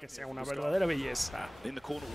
que sea una verdadera belleza.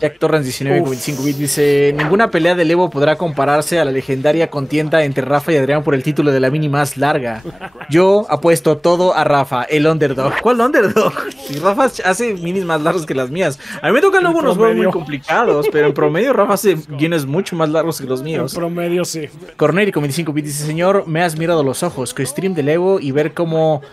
Jack Torrance 1925 bit dice, ninguna pelea del Evo podrá compararse a la legendaria contienda entre Rafa y Adrián por el título de la mini más larga. Yo apuesto todo a Rafa, el underdog. ¿Cuál underdog? Si Rafa hace minis más largos que las mías. A mí me tocan algunos juegos muy complicados, pero en promedio Rafa hace guiones mucho más largos que los míos. En promedio sí. Cornelico 25 bit dice, señor, me has mirado los ojos, que stream del Evo y ver cómo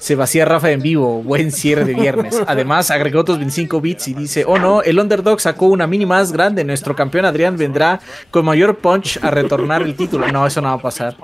se vacía Rafa en vivo. Buen cierre de viernes. Además, agregó otros 25 bits y dice: Oh no, el underdog sacó una mini más grande. Nuestro campeón Adrián vendrá con mayor punch a retornar el título. No, eso no va a pasar.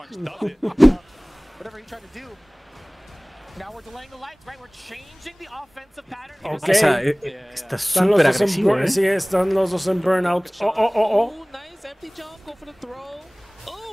Ok. Eh, está súper agresivo. ¿eh? Sí, están los dos en burnout. Oh, oh, oh, oh.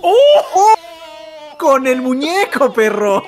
¡Oh! ¡Oh! Con el muñeco, perro.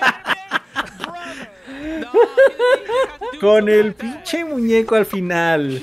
Con el pinche muñeco al final.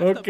ok.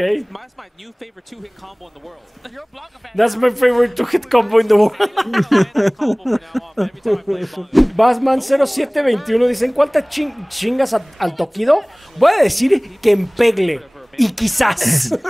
That's my favorite two-hit combo in the world. Batman 0721 dicen, ¿cuántas chingas al toquido? Voy a decir que en Pegle. Y quizás.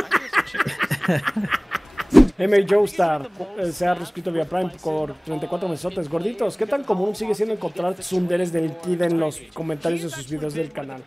M. Joestar eh, se ha reescrito vía Prime por 34 mesotes. Gorditos, ¿qué tan común sigue siendo encontrar tsunderes del Kid en los comentarios de sus videos del canal?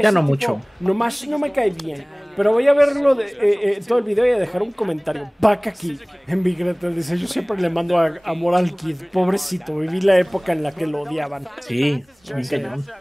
ya no mucho. Nomás no me cae bien. Pero voy a verlo de, eh, eh, todo el video y a dejar un comentario. Back aquí. En Big dice: Yo siempre le mando a, amor al Kid. Pobrecito, viví la época en la que lo odiaban. Sí,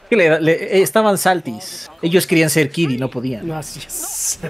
estaban saltis. Ellos querían ser Kid y no podían. Así es.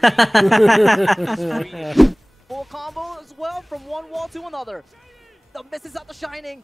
Full combo as well from one wall to another.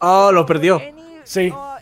Oh, lo perdió. Sí. Uh,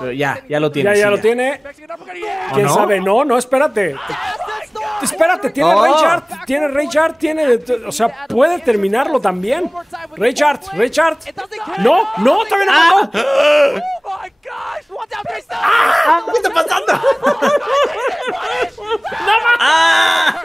Pero ya, ya lo tiene. Ya, ya lo tiene. ¿Quién no? sabe? No, no, espérate. Espérate, tiene oh. Raychard. Tiene Raychard, tiene. O sea, puede terminarlo también. Raychard, Raychard. No, no, todavía no. Ah. ¡Ah! ¿Qué está pasando? ¡No ¡Ah!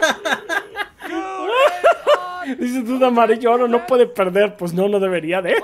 Dice tú amarillo, ahora no puede perder. Pues no, no debería de.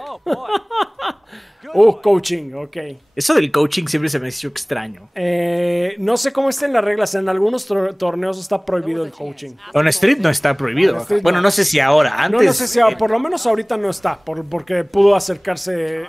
Uh, coaching, ok. Eso del coaching siempre se me hizo extraño. Eh, no sé cómo estén las reglas. En algunos torneos está prohibido el coaching. En Street no está prohibido. bueno, no. sé si ahora, antes. No, no sé si ahora, por lo menos ahorita no está. porque pudo acercarse.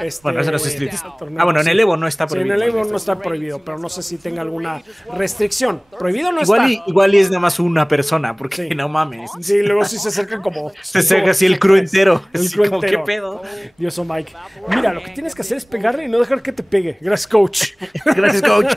Este, bueno, eso no es Street. Ah, bueno, en el Evo no está prohibido. en el Evo no está prohibido, pero no sé si tenga alguna restricción. Prohibido no igual está. Y, igual y es nada más una persona, porque no mames. Sí, luego sí se acercan como. Se acerca así el crew entero. El crew entero. ¿Qué pedo? Dios, oh Mike. Mira, lo que tienes que hacer es pegarle y no dejar que te pegue. Gracias, coach. Gracias, coach.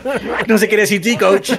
No se quiere decir ti, coach.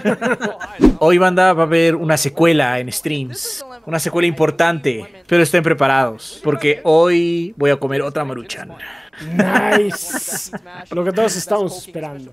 Hoy, banda, va a haber una secuela en streams. Una secuela importante. Pero estén preparados. Porque hoy voy a comer otra maruchan. Nice. Lo que todos estamos esperando.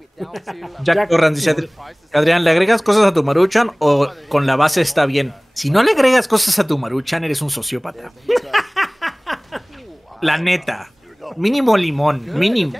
Jack Torrance dice: Adrián, ¿le agregas cosas a tu maruchan o con la base está bien? Si no le agregas cosas a tu maruchan, eres un sociópata. La neta. Mínimo limón, mínimo.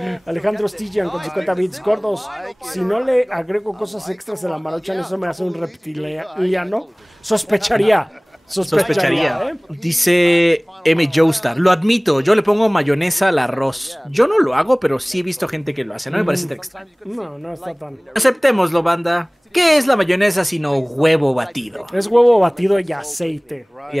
Alejandro Stillian con 50 bits gordos. Si no le agrego cosas extras a la maruchan, eso me hace un reptiliano. Sospecharía. Sospecharía. ¿eh? Dice M. Joestar. Lo admito, yo le pongo mayonesa al arroz. Yo no lo hago, pero sí he visto gente que lo hace. No me parece extraño. No, no está tan. Aceptémoslo, banda. ¿Qué es la mayonesa sino huevo batido? Es huevo batido y aceite. Y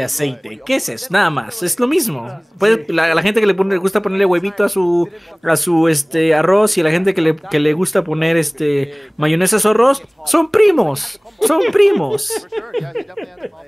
aceite. ¿Qué es eso? Nada más. Es lo mismo. Puede, la, gente que le, pone, gusta ponerle huevito a su a su este arroz y a la gente que le, que le gusta poner este mayonesa a su arroz son primos. Son primos.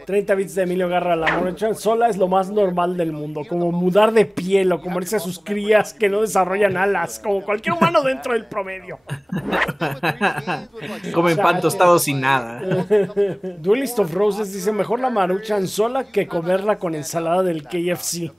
30 bits de Emilio Garra. La morocha sola es lo más normal del mundo. Como mudar de piel o comerse a sus crías que no desarrollan alas. Como cualquier humano dentro del promedio. Comen pan tostado sin nada. Duelist of Roses dice: Mejor la maruchan sola que comerla con ensalada del KFC.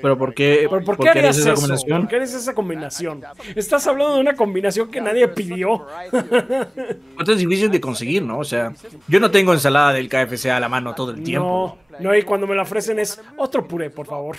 ¿Pero por qué, ¿Por, qué harías esa combinación? ¿Por qué eres esa combinación? Estás hablando de una combinación que nadie pidió. es difícil de conseguir, ¿no? O sea, yo no tengo ensalada del KFC a la mano todo el tiempo. No, no y cuando me la ofrecen es otro puré, por favor.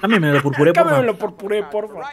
Cámbiamelo por puré, por favor. por puré, por favor.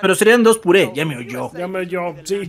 Pero serían dos puré, ya me oyó. Ya me oyó, sí.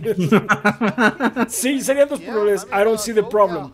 sí, serían dos purés. I don't see the problem.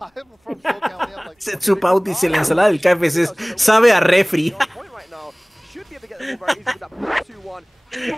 Setsup dice la ensalada del KFC sabe a refri.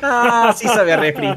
Ah, sí sabe a refri.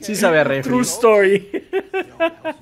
Sí sabe a refri. True story.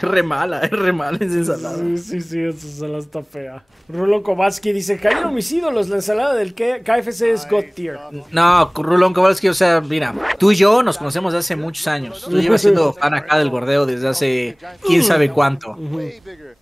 Re mala, es re mala esa ensalada. Sí, sí, sí, esa ensalada está fea. Rulo Kowalski dice, cayeron mis ídolos, la ensalada del K- KFC es God tier. No, Rulón Kowalski, o sea, mira, tú y yo nos conocemos desde hace muchos años. Tú llevas siendo fan acá del gordeo desde hace quién sabe cuánto.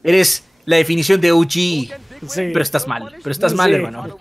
Eres la definición de OG. Sí. Pero estás mal, pero estás mal, Sí. hermano.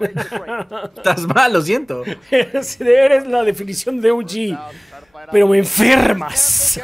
Estás mal, lo siento. Eres eres la definición de OG, pero me enfermas.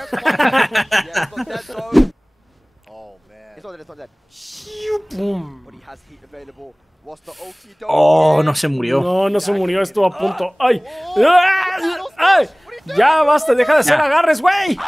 Oh, no se murió. No, no se murió, estuvo a punto. ¡Ay! ¡Ay! ¡Ay! Ya basta, deja de hacer agarres, güey.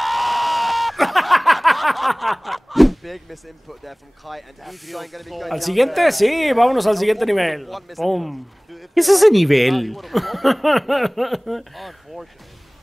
Al siguiente, sí, vámonos al siguiente nivel. Pum. ¿Qué es ese nivel?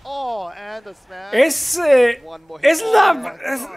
Oh, and the smash. Es, eh, es la... es-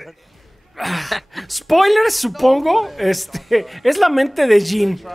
spoilers, supongo. Este, es la mente de kite.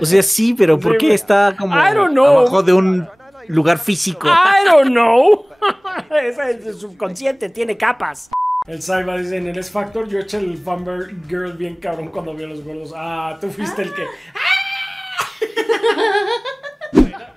O sea, sí, pero ¿por qué está como I don't know. abajo de un lugar físico? I don't know. Es el subconsciente, tiene capas. El Saiba dice, en el X Factor yo eché el Fumber Girl bien cabrón cuando vi a los gordos. Ah, tú fuiste el que...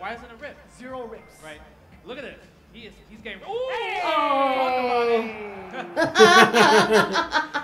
Why isn't it ripped? Zero rips. Right. Look at this. He is. He's getting. Ooh! I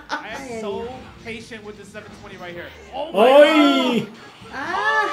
so patient with the 720 right here. Oh my ¡Ay!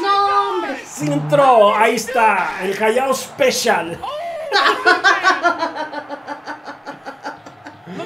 No, hombre. Intro, ahí está, el Hayao Special.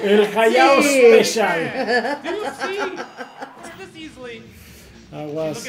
El Hayao Sí. Special. God! You see? This easily. Aguas.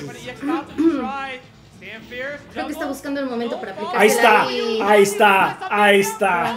Fierce. Creo que está buscando el momento para aplicar. Ahí está, ahí está, ahí está.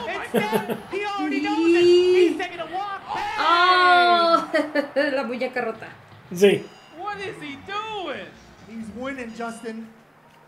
¡Oh! La muñeca rota. Sí. What is he doing? He's winning, Justin.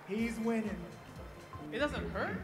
He's winning. It doesn't hurt.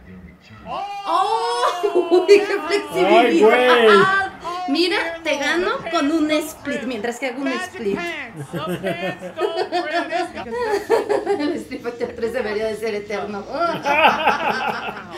¡Oh! ¡Qué Ay, güey. flexibilidad! Mira, te gano con un split mientras que hago un split. El Street Fighter 3 debería de ser eterno. Ya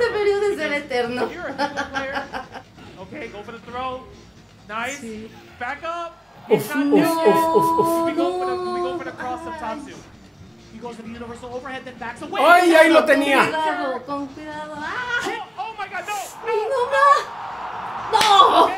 debería de ser eterno. Okay, go for the throw. Nice. Sí. Back up. Uf, He's not uf, down uf, yet. uf, uf. We go for the we go for the cross of Tatsu. He goes to the universal overhead, then backs away. ¡Ay, ahí lo Con tenía! cuidado, con cuidado. ¡Ah! Oh, oh my god, no! ¡Ay, no más! ¡No!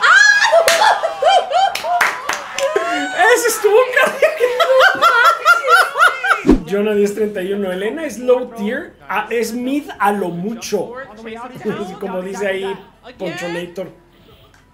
¡Ah! ¡Ese estuvo cardíaco! Jonah 1031, Elena es low tier, a- es mid a lo mucho. Como dice ahí Ponchonator.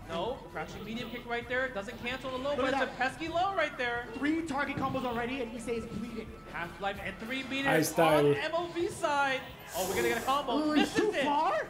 No, crouching medium kick right there. Doesn't cancel the low, but it's a pesky low right there. Three target combos already, and Issei is bleeding. Half-Life and three meters Ahí está on el- MOV side. Oh, we're gonna get a combo. Too far?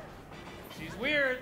She's weird.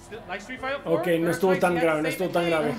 Still, like Street Fighter 4. Ok, no estuvo tan grave, to no estuvo tan grave.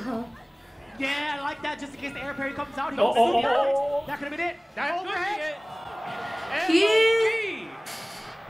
Yeah, I like that, just in case the air parry comes out. He Oh, oh, oh, oh, oh. That could have been it. That Overhead. it.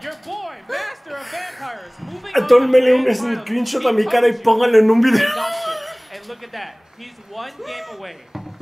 Your boy, master of vampires, moving Tómele un screenshot a mi cara y póngalo en un video. And look at that. He's one game away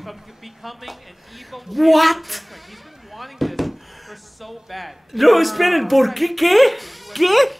from becoming an Evo. What? He's been wanting this for so bad. No, esperen, ¿por qué? ¿Qué? ¿Qué?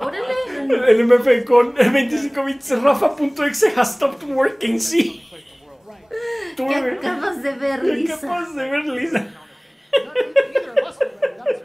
Órale. El MF con el 25 bits Rafa.exe has stopped working, sí. Tú, ¿Qué acabas de ver, ¿Qué Lisa? acabas de ver, Lisa?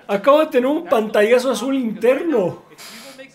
Acabo de tener un pantallazo azul interno.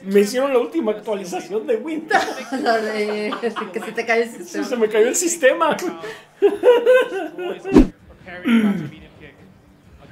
Me hicieron la última actualización de Windows. Que se te cae el Sí, sistema. se me cayó el sistema.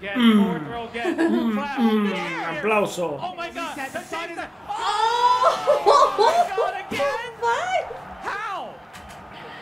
Boys preparing crouching medium kick. Again, forward throw again. Clap. Yeah. Aplauso. Oh my god. Reset. The sun is- ¡Oh! God again. How?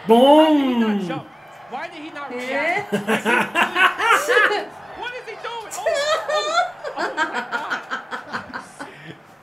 Did he not ¡Boom! jump? Why did he not ¿Qué? react? What is he doing? Oh, oh, oh my god.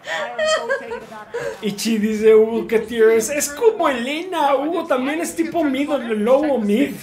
I am so taken aback. Ichi dice Hugo que tier es. Es como Elena. Hugo también es tipo mid o low o mid.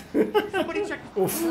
Somebody check. Uf.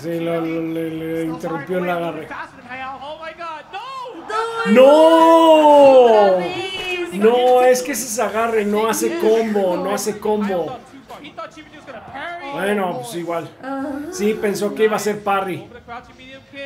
Sí, lo- lo- le, le interrumpió el agarre. Oh. No. ¡No! es que ese se agarre, no hace combo, no hace combo. Bueno, pues igual. Sí, pensó que iba a ser parry.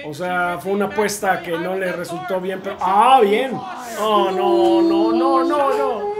O sea, fue una apuesta que no le resultó bien, pero... ¡Ah, bien! Oh, no, no, no, no, no.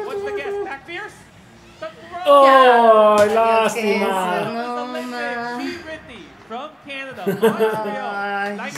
¡Oh, lástima!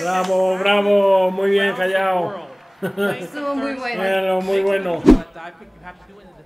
Bravo, bravo, muy bien, Callao. Estuvo muy. Bueno, muy bueno.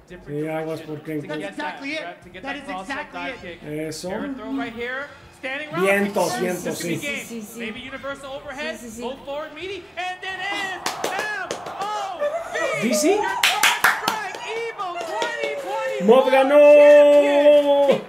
Different Sí, aguas porque- to get exactly that, it. to get That that is exactly it. Eso. Aaron throw right here. Standing round. Vientos, vientos, sí. game. Sí, sí, sí. Maybe universal overhead. Sí, sí, sí. Go forward, meaty, and then in. M O V. DC? Your third strike, Evo 2020. ¡Mod ganó!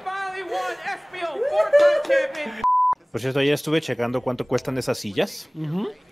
Por cierto, ayer estuve checando cuánto cuestan esas sillas.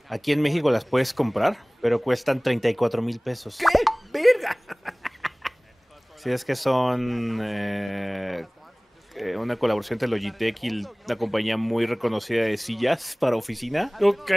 Aquí en México las puedes comprar, pero cuestan 34 mil pesos. ¿Qué? ¡Verga! Sí, es que son eh, eh, una colaboración entre Logitech y la compañía muy reconocida de sillas para oficina. Ok.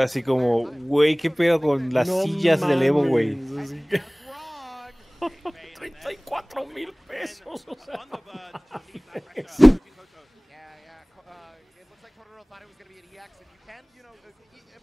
Así como, güey, ¿qué pedo con las No sillas del Evo, güey? mames, así que- 34 mil pesos. o sea,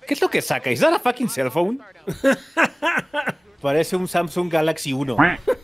¿Qué es lo que saca? ¿Es that a fucking cell phone? Parece un Samsung Galaxy 1.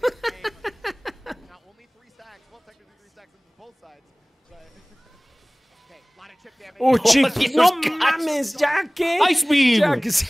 ¡No mames! ¿Ya? Ice Beam. Ya que sí.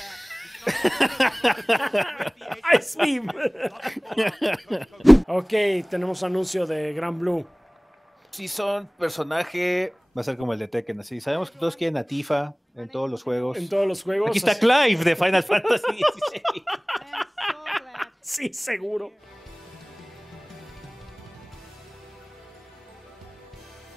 Ice Beam. ok, tenemos anuncio de Gran Blue. Si son personaje, va a ser como el de Tekken, así. Sabemos que todos quieren a Tifa en todos los juegos. En todos los juegos. Aquí está Clive de Final Fantasy XVI. Sí, seguro.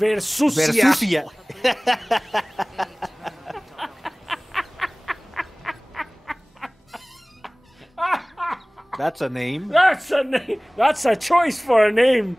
Versucia. Versucia. That's a name. That's a name. That's a choice for a name.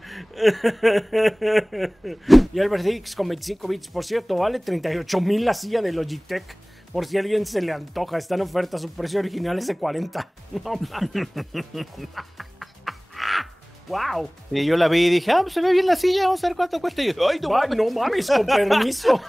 y Albert Hicks con 25 bits. Por cierto, vale 38 mil la silla de Logitech. Por si a alguien se le antoja. Está en oferta. Su precio original es de 40. No mames. Wow. Y yo la vi y dije, ah, pues se ve bien la silla, vamos a ver cuánto cuesta. Y yo, ay, no mames. no mames, con permiso.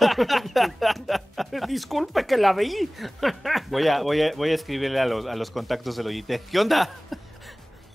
Disculpe que la vi. Voy a, voy a, voy a escribirle a los, a los contactos de Logitech. ¿Qué onda?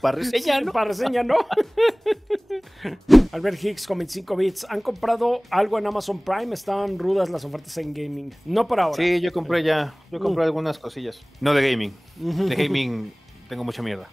Para reseñar, ¿no? Para reseña, ¿no? Albert Hicks con 25 bits. ¿Han comprado algo en Amazon Prime? Están rudas las ofertas en gaming. No por ahora. Sí, yo compré ya, yo compré algunas cosillas. No de gaming. De gaming tengo mucha mierda.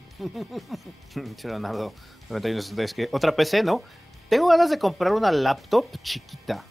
Leonardo 9163 que otra PC, ¿no? Tengo ganas de comprar una laptop chiquita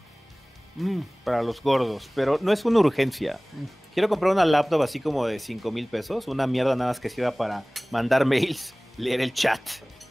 Mm. para los gordos, pero no es una urgencia. Quiero comprar una laptop así como de 5 mil pesos, una mierda nada más que sirva para mandar mails, leer el chat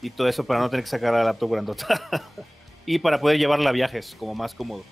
y todo eso para no tener que sacar la laptop grandota. y para poder llevarla a viajes como más cómodo.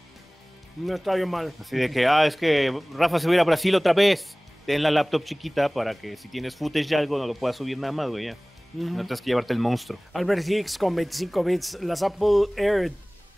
No está bien mal. Así de que, ah, es que Rafa se va a ir a Brasil otra vez. Ten la laptop chiquita para que si tienes footage de algo no lo puedas subir nada más, güey. ya. No tienes que llevarte el monstruo. Albert Hicks con 25 bits. Las Apple Air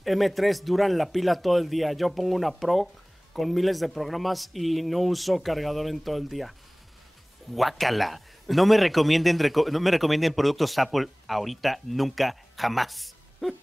M3 duran la pila todo el día. Yo pongo una Pro con miles de programas y no uso cargador en todo el día. Guácala. No me recomienden, reco- no me recomienden productos Apple ahorita, nunca, jamás.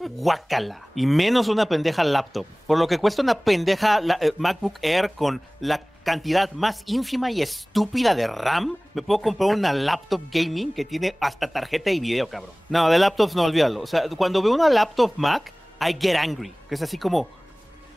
Guácala. Y menos una pendeja laptop. Por lo que cuesta una pendeja la- eh, MacBook Air con la cantidad más ínfima y estúpida de RAM, me puedo comprar una laptop gaming que tiene hasta tarjeta y video, cabrón. No, de laptops no olvídalo. O sea, cuando veo una laptop Mac, I get angry. Que es así como,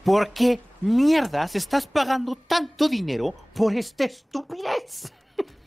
¿por qué mierdas estás pagando tanto dinero por esta estupidez?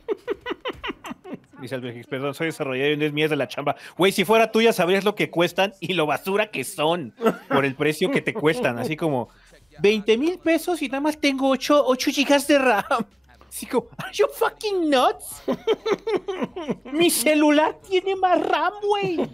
Dice perdón, soy desarrollador y no es mía de la chamba. Güey, si fuera tuya sabrías lo que cuestan y lo basura que son por el precio que te cuestan. Así como 20 mil pesos y nada más tengo 8, 8 gigas de RAM. Así como, ¿are you fucking nuts? Mi celular tiene más RAM, güey.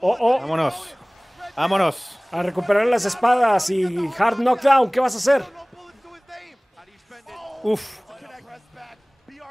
Oh, oh, Vámonos. Vámonos. a recuperar las espadas y hard knockdown. ¿Qué vas a hacer? Uf.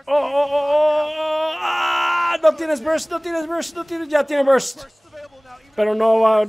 Oh, oh, oh, oh, oh, ah, no tienes burst, no tienes burst, no tienes, ya tiene burst. Pero no va. Hard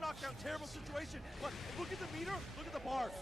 knockdown, terrible situation. But look at the meter, look at the bar. Fred, you know, plenty to play with. How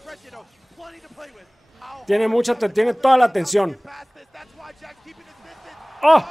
Tiene mucha, tiene toda la atención. Oh,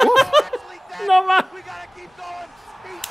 Actually, No going.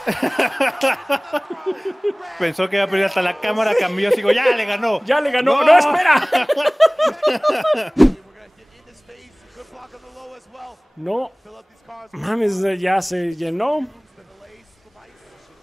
Pensó que iba a perder hasta la cámara, cambió, sigo, ya le ganó. Ya le ganó. No, espera. No. These cars. Mames, ya se llenó.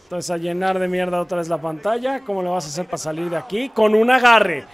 Entonces a llenar de mierda otra vez la pantalla. ¿Cómo le vas a hacer para salir de aquí? Con un agarre.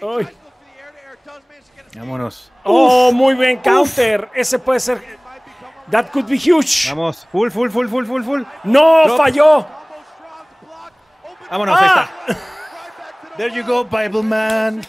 Oh. Uy. Vámonos. Oh, muy bien counter. Ese puede ser. That could be huge. Vamos, full, full, full, full, full, full. No, Drop. falló. Vámonos, ahí Ah. está. There you go, Bible man.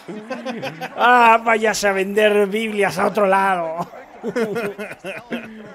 Ah, vayas a vender Biblias a otro lado.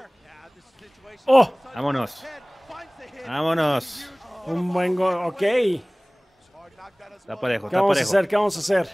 Oh, Vámonos, vámonos. un buen gol. Ok. ¿Qué Está parejo, está vamos a parejo. hacer? ¿Qué vamos a hacer?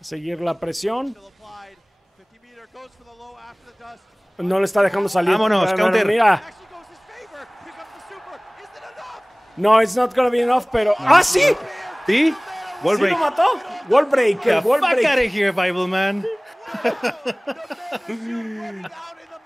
Seguir la presión. Still applied. 50 meter goes for the low after the dust. No le está dejando salir. Vámonos, Bueno, counter. Mira. Actually goes his favor. Here comes the super. Is it enough? No, it's not gonna be enough, pero. ¡Ah, sí! ¿Sí? Wall ¿Sí break. lo mató? Wall break, el wall fuck break. out of here, Bible man.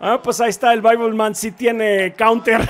Ah, pues ahí está, el Bible Man sí tiene counter.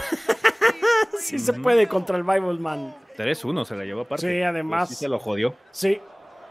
sí se puede contra el Bible Man. 3-1 se la llevó aparte. Sí, además. Pues sí se lo jodió. Sí.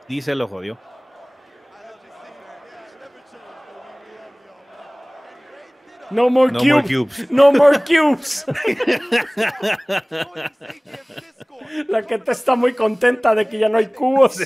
Sí se lo jodió. No more No cubes. more cubes. No more cubes. La gente está muy contenta de que ya no hay cubos.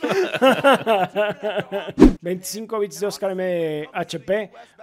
25 bits de Oscar MHP.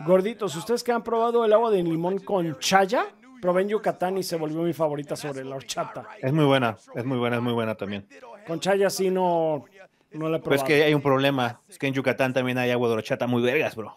Gorditos, ¿ustedes que han probado el agua de limón con chaya? Probé en Yucatán y se volvió mi favorita sobre la horchata. Es muy buena, es muy buena, es muy buena también. Con chaya sí no, no la he Pero probado. es que hay un problema. Es que en Yucatán también hay agua de horchata muy vergas, bro.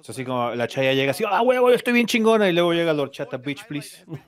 Es así como la chaya llega así, ah, huevo, yo estoy bien chingona. Y luego llega la horchata, bitch, please. O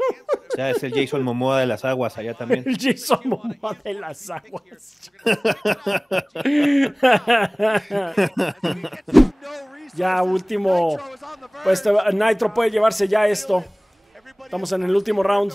sea, es el Jason Momoa de las aguas allá también. El Jason Momoa de las aguas. ya, último. Pues Nitro puede llevarse ya esto. Estamos en el último round.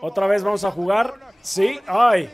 Otra vez vamos a jugar. Sí, ay.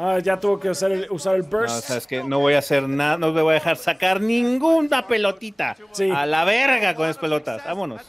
Ah, ya tuvo que usar el, usar el No, burst. sabes que no voy a hacer nada, no me voy a dejar sacar ninguna pelotita. Sí. A la verga con las pelotas. Vámonos.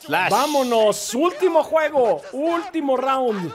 Slash. Vámonos, último juego, último round.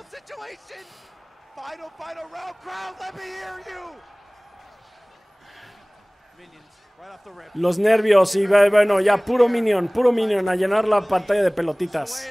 Los nervios y bueno, ya puro minion, puro minion a llenar la pantalla de pelotitas.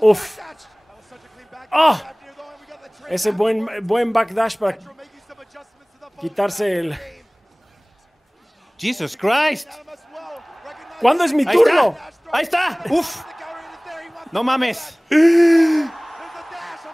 Uf. Ah. Back Ese buen, buen backdash para quitarse el... Jesus Christ. ¿Cuándo es mi Ahí turno? está. Ahí está. Uf. No mames.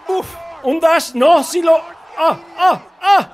Uf. Un dash, no, sí lo... ¡Ah, ah, ah!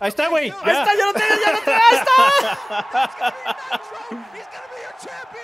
Ahí está, güey. Ahí Ya. está, ya lo tengo, ya lo tengo, ahí está.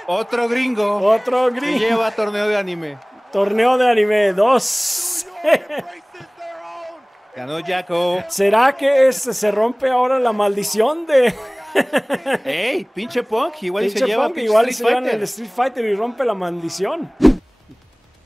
Otro gringo. Otro Que gris. lleva torneo de anime. Torneo de anime 2. Ganó Jaco. ¿Será que es- se rompe ahora la maldición de Ey, pinche punk. Igual se lleva Igual se Fighter. el Street Fighter y rompe la maldición.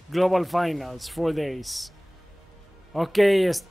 Global Finals, 4 days. Ok, es-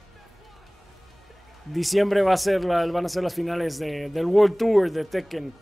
diciembre va a ser la- van a ser las finales de- del World Tour de Tekken.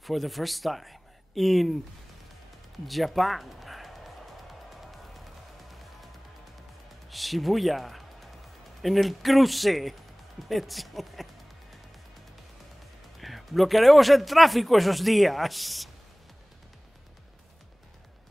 For the first time in Japan. Shibuya. En el cruce. Bloquearemos el tráfico esos días.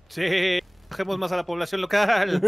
Sí. Bajemos más a la población local.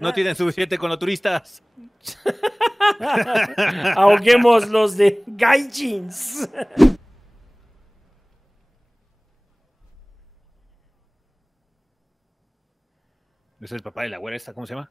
No tienen suficiente con los turistas. Ahoguemos los de Gaijins. Es el papá de la güera esta, ¿cómo se llama?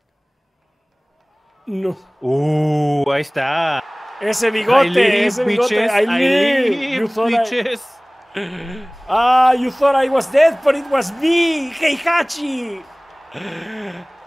No. Uh, ahí está. Ese bigote, live, ese bigote. bitches. I I live. You I- bitches. Ah, you thought I was dead, but it was me, Heihachi.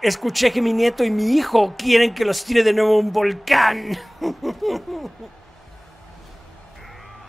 Escuché que mi nieto y mi hijo quieren que los tire de nuevo a un volcán.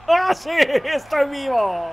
¡Ah, sí! ¡Estoy vivo!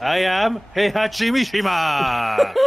I am Heihachi Mishima.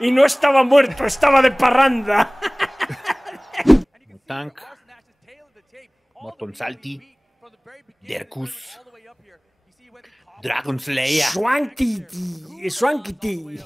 Y no estaba muerto, estaba de parranda. Tank. Morton Salty. Derkus. Dragon Slayer. Swankity. Swankity.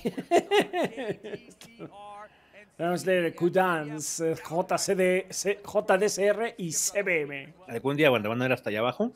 Vamos a leer Q-Dance, JCD, C- JDCR y CBM. Algún día cuando van a ir hasta allá abajo,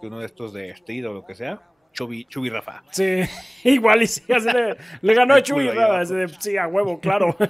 que uno de estos de Street o lo que sea, Chubby, Chubby Rafa. Sí, igual y sí, le, le, ganó a Chubby Rafa. De, sí, a huevo, claro.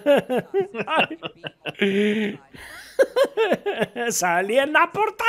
¡Salí en la portada!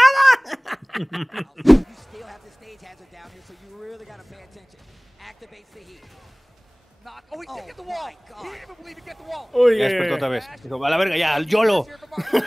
Uy, ya eh. despertó otra vez. Dijo, a la verga, ya, al YOLO.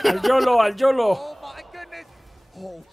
al YOLO, al YOLO. Oh,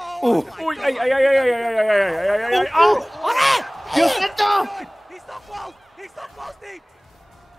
Oh. Oh, my Uy, ay, ay, ay, ay, ay, ay, ay, ay, ay, ay, ay, ay. ¡Oh! ¡Dios santo! He's so close. He's so close, Steve.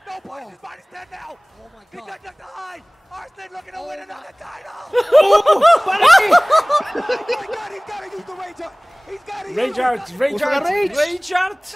No point. He's minus 10 now. Oh, my He God. got ducked behind. Arslan looking to win another title. ¡Uh! ¡Para qué! oh my God, he's got to use the rage art. He's got to use Rage Art, Rage Art, Rage. Rage Art.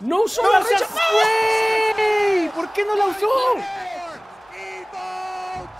No usó ¡No la Rage Art. güey! ¿Por qué no la usó?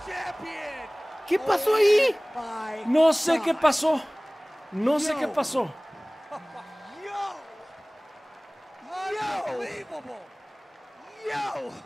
Champion. ¿Qué pasó ahí? No sé qué pasó. No sé qué pasó.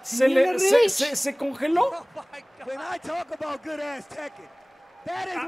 Se, le, se, se, se congeló.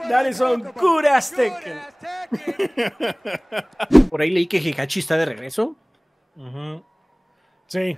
That is ah, on good ass Por ahí leí que Higachi está de regreso. Uh. Sí.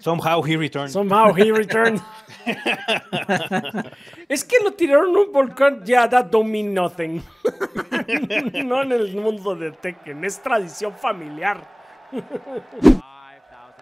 Somehow he returned. Somehow he returned. es que lo tiraron un volcán. Ya, that don't mean nothing. no en el mundo de Tekken. Es tradición familiar. 5,000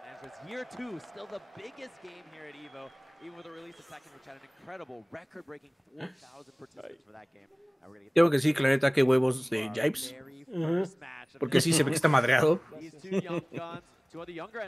entrants. Year two, still the biggest game here at EVO. Even with the release of Tekken, which had an incredible record-breaking 4,000 participants for that game. Now we're gonna get Tengo que decir, Clareta, que huevos de Jipes. first match. Porque sí se ve que está madreado.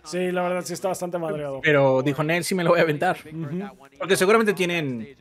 Sí, la verdad sí está bastante madreado. Pero dijo Nel, sí me lo voy a aventar. That one Porque seguramente tienen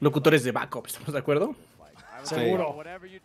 locutores de backup, ¿estamos de acuerdo? Seguro.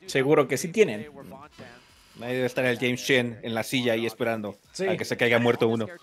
Seguro que sí tienen. Ahí debe estar el James Chen en la silla ahí esperando Sí. a que se caiga muerto uno.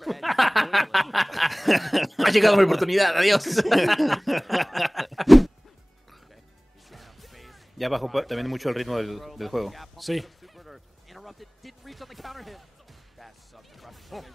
Ha llegado mi oportunidad, adiós. Ya bajó también mucho el ritmo del, del juego. Sí.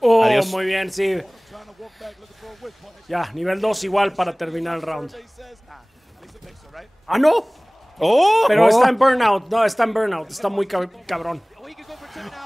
Oh, Adiós. muy bien, sí. Ya, nivel 2 igual para terminar el round. Ah, no. ¡Oh! Pero ¡Oh! está en burnout. No, está en burnout. Está muy cab- cabrón. Oh.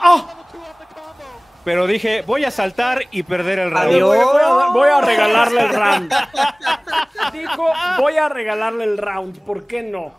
¡Ah! Level two off the combo. Pero dije, voy a saltar y perder el round. Adiós. Voy, voy a, voy a regalarle el round. Dijo, voy a regalarle el round. ¿Por qué no?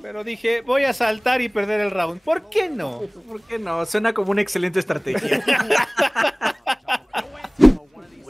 Pero dije, voy a saltar y perder el round. ¿Por qué no? ¿Por qué no? Suena como una excelente estrategia.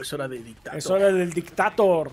es hora de dictar. Es hora del dictator.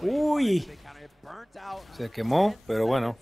Uy. Se quemó, pero bueno,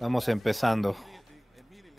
vamos empezando.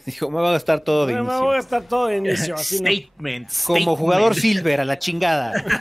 Dijo, me va a gastar todo de Me voy a inicio. estar todo de inicio. Así no. Statement. Como statement. jugador silver, a la chingada.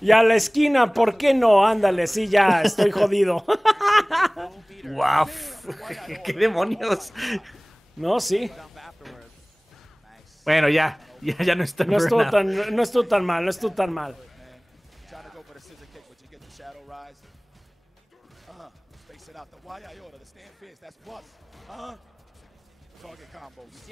Y a la esquina, ¿por qué no? Ándale, sí, ya, estoy jodido. Guau. ¿Qué demonios? No, sí. Bueno, ya. Ya, ya no está. No estuvo tan, no estuvo tan mal, no estuvo tan mal.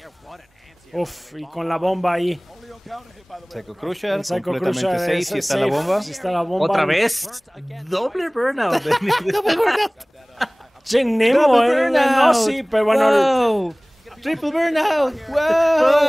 Air. What an anti. Uf, y con la bomba ahí. Psycho Crusher, El Psycho completamente Crusher safe. es Si está la bomba. si está la bomba. Otra vez. Doble burnout. Che, Nemo, eh. No, sí, pero bueno. Wow. Triple burnout. Wow.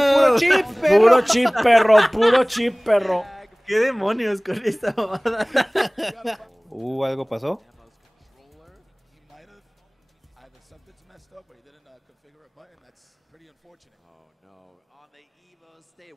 Puro chip, pero. Puro chip, perro, puro chip, perro. ¿Qué demonios con esta mamada? Uh, algo pasó.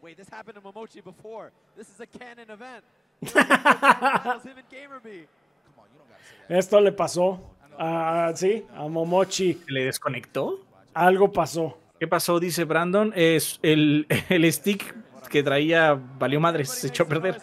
Wait, this happened to Momochi before. This is a canon event. Battles him and Gamerby. Come on, you don't gotta say that. Esto le pasó. a sí, a Momochi. ¿Le desconectó? Algo pasó. ¿Qué pasó? Dice Brandon. Es el, el stick que traía valió madres, se echó a perder.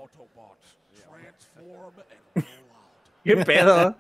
¿Qué pedo?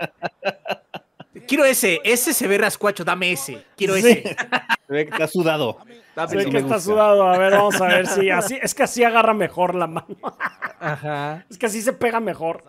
Quiero ese, ese se ve rascuacho, dame ese. Quiero Sí. ese. Se ve que está sudado. Dame Sé ese. que está sudado. A ver, vamos a ver si así. Es que así agarra mejor la mano. Ajá. Es que así se pega mejor.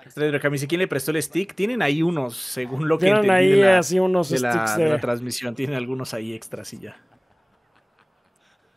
¿quién le prestó el stick? Tienen ahí unos, según lo que Tienen entendí ahí de la, así unos de la- sticks de de- la transmisión. Tienen algunos ahí extras y ya.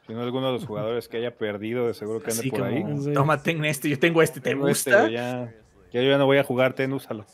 Si no, alguno de los jugadores que haya perdido, de seguro que ande Así por como, ahí. Sí. toma, ten este, yo tengo este, ¿te Tengo este, gusta? ya, ya yo ya no voy a jugar, ten, úsalo.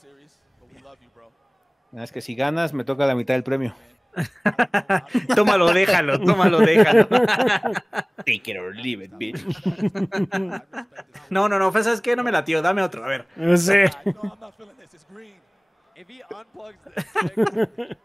Nada, Es que si ganas, me toca la mitad del premio. tómalo, déjalo, tómalo, déjalo. Take it or leave it, bitch. No, no, no, pues, ¿sabes qué? No me latió, dame otro, a ver. No, I'm not feeling this. It's green. If he unplugs this,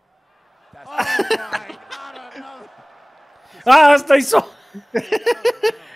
Ah, hasta hizo.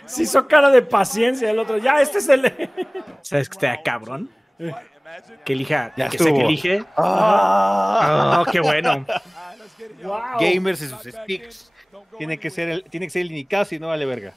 Se hizo cara de paciencia el otro. Ya, este es el. ¿Sabes que está cabrón? Que elija, Ya que sé que estuvo. elige. Ah, qué bueno. Wow. Gamers y sus sticks. Tiene que ser el, tiene que ser el indicado, si no vale verga.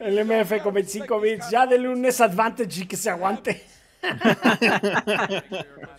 El MF con 25 bits. Ya denle un disadvantage y que se aguante.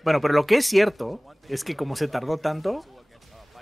Bueno, pero lo que es cierto es que como se tardó tanto,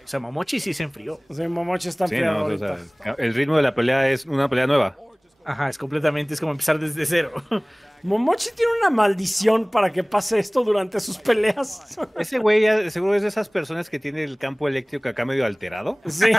o sea, Momochi sí se enfrió. O sea, Momochi está Sí, enfriado no, o sea, el ritmo de la pelea es una pelea nueva. Ajá, es completamente, es como empezar desde cero. Momochi tiene una maldición para que pase esto durante sus peleas. Ese güey ya seguro es de esas personas que tiene el campo eléctrico acá medio alterado. Sí,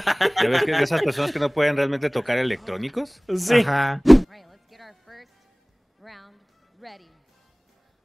Ya ves que es de esas personas que no pueden realmente tocar electrónicos. sí. Ajá. All right, let's get our first round ready.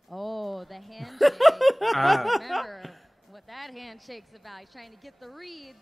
Oh, the handshake. Ah. Remember what that handshake's about. He's trying to get the reads.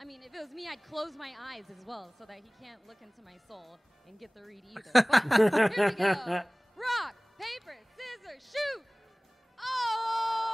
I mean, if it was me, I'd close my eyes as well so that he can't look into my soul and get the read either. But here we go. Rock, paper, scissors, shoot.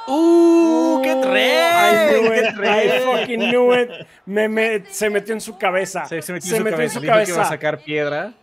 Oh! ¡Uh! ¡Qué it, I fucking knew it. Me, me- se metió en su cabeza. Se, se metió en su cabeza, dijo que iba a sacar piedra.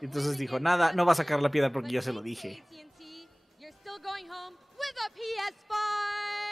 Entonces dijo, nada, no va a sacar la piedra porque ya But se lo dije. AT&T, you're still going home with a PS5.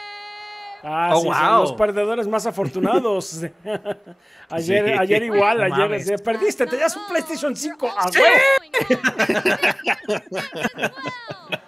Ah, Oh, sí, son wow. los perdedores más afortunados. ayer, Sí. ayer igual, No ayer decía, perdiste, tenías un PlayStation 5. ¡A You're huevo! also going home with a PS5 as well.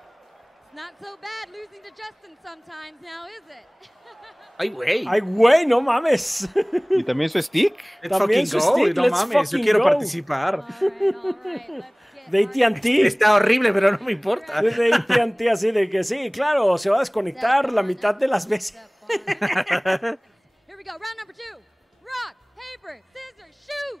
It's not so bad losing to Justin sometimes now, is it? ¡Ay, güey! ¡Ay, güey, no mames! Y también su stick. Let's también fucking su go, stick, no mames, yo quiero go. participar. All right, all right, De AT&T. Está horrible, pero no me importa. De AT&T así de que sí, claro, se va a desconectar la mitad de las veces. Here we go, round number two. Rock, paper, scissors, shoot.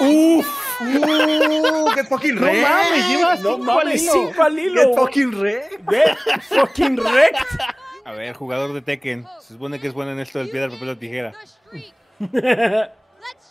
My ¡Uf! ¡Uh! ¡Get fucking No wrecked! mames, llevas no mames, cinco al hilo. ¡Get fucking wrecked! Get fucking wrecked. A ver, jugador de Tekken. Se supone que es bueno en esto del piedra, papel o tijera. Let's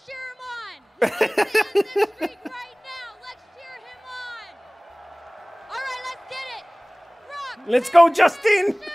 cheer him on. Let's end this streak right now. Let's cheer him on. All right, let's get it. Rock. Let's go, Justin.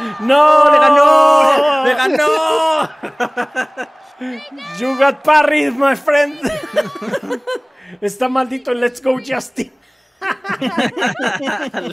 Oh! No, ¡Le ganó! ¡Le ganó! You got parried, my friend. Está maldito el Let's Go, Justin.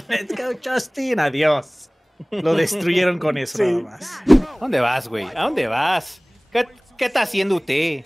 Let's go, Justin. Adiós. Lo destruyeron con eso, Sí. nada más. ¿A dónde vas, güey? ¿A dónde vas? ¿Qué, qué está haciendo usted?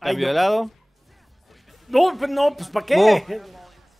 ¿Cambio de lado? No, pues no, pues ¿para qué?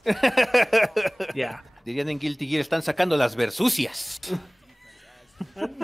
Ya. Dirían en Guilty Gear, están sacando las versucias.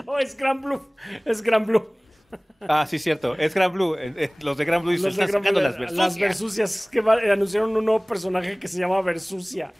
No, es Gran Blue. Es Gran Blue. Ah, sí, cierto. Es Gran Blue. eh, eh, los de Gran Blue Los están Gran sacando Blue, las versucias. Las Versucias. Es que va- anunciaron un nuevo personaje que se llama Versucia.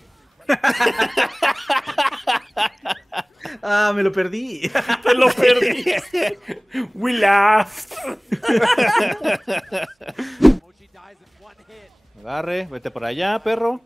Ah, me lo perdí. Te lo perdí. We laughed. Agarre, vete por allá, perro.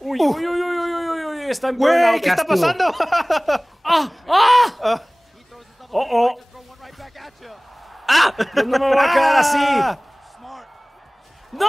Uy, uy, uy, uy, uy, uy, uy, está en burnout. ¿qué está pasando? ¡Ah! ¡Ah! Oh, oh. Pues no me voy a quedar así. Smart. ¡No!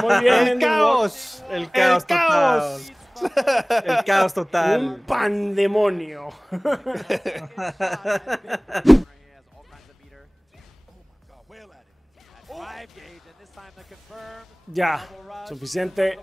Muy bien. ¡El caos! El caos ¡El caos! total. El caos Un pandemonio. Ya, suficiente.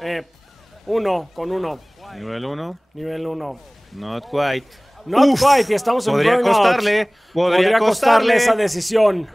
Eh, uno con uno. Nivel uno. Nivel uno. Not quite. Not Uf, quite, y estamos en podría. Costarle, podría, podría costarle. costarle esa decisión.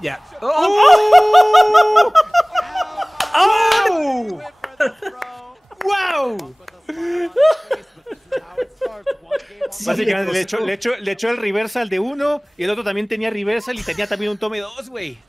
Ya. Yeah. Oh. Oh. Oh. ¡Wow! Sí, Básicamente le, echó, le, echó, le echó el reversal de uno y el otro también tenía reversal y tenía también un tome dos, güey.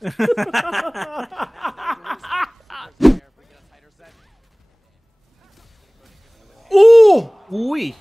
¡Uh! ¡Uy!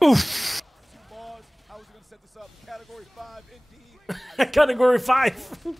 ¡Uf! Category 5.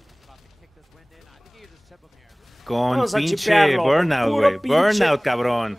Con pinche burnout, güey. Burnout, cabrón.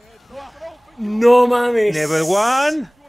No mames. Level 1.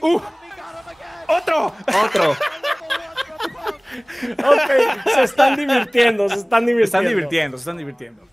Uh. enemy. Got him again. ¡Otro! Otro. Ok, se están divirtiendo, se están Se divirtiendo. están divirtiendo, se están divirtiendo.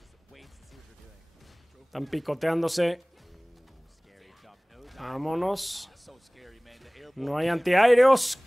Están picoteándose. Vámonos. No hay antiaéreos.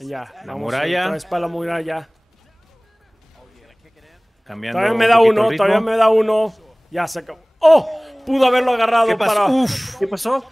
Ya, La muralla. otra vez para la muralla. Cambiando Todavía me da uno, todavía me da uno. Ya se acabó. ¡Oh! Pudo haberlo agarrado ¿Qué pasó? para. Uf. ¿Qué pasó?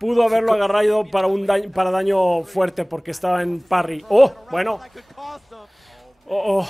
Pudo haberlo agarrado para un daño, para daño fuerte porque estaba en parry. ¡Oh! Bueno. ¡Oh! oh.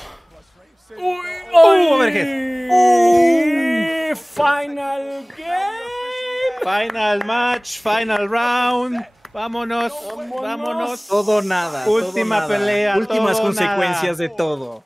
¡Uy! ¡Uy! ¡Final game! Final match, final round. Vámonos, vámonos. Todo nada. todo Última nada. pelea, Últimas todo consecuencias nada. de todo.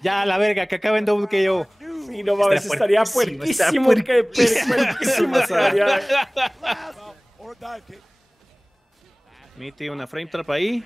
Ya, la verga, que acaben double KO. Y no mames, estaría puerquísimo, puerquísimo. Puerquísimo. puerquísimo estaría. Kick. Mete una frame trap ahí.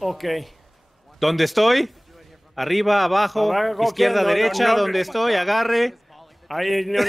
Ok. ¿Dónde estoy? Arriba, abajo, Abajo, izquierda, derecha, no, no. donde estoy, agarre. Ay, no, no.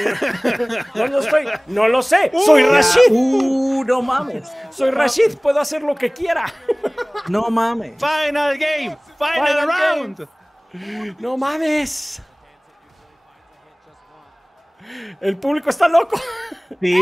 ¿Dónde no estoy? No lo sé. Soy Rashid. Uh, no mames. Soy Rashid. Puedo hacer lo que quiera. No mames. Final game, final, Final round. No mames. El público está loco. Sí.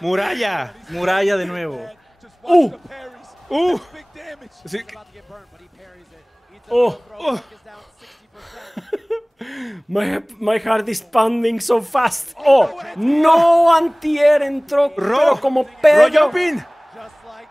Muralla. Muralla de nuevo. Uh, Uh. Damage. Sí. oh, oh. My, my heart is pounding so fast. Oh, no antier entró Ro, pero como Ro Pedro. jumping.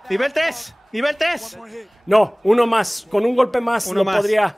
Nivel 3, nivel 3. No, uno más. Con un golpe más Uno lo más. podría.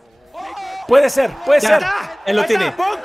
Puede ser, puede Ya ser. está. Él lo Ahí tiene. está, Punk.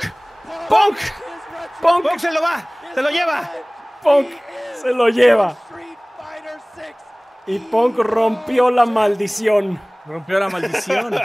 Punk. Punk, Punk se lo va, se lo lleva. Punk se lo lleva. Y Punk rompió la maldición. Rompió la maldición.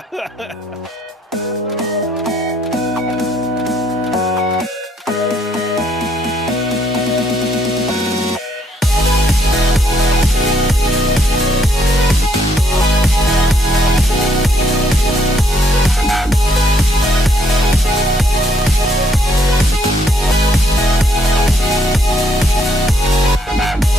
Bye.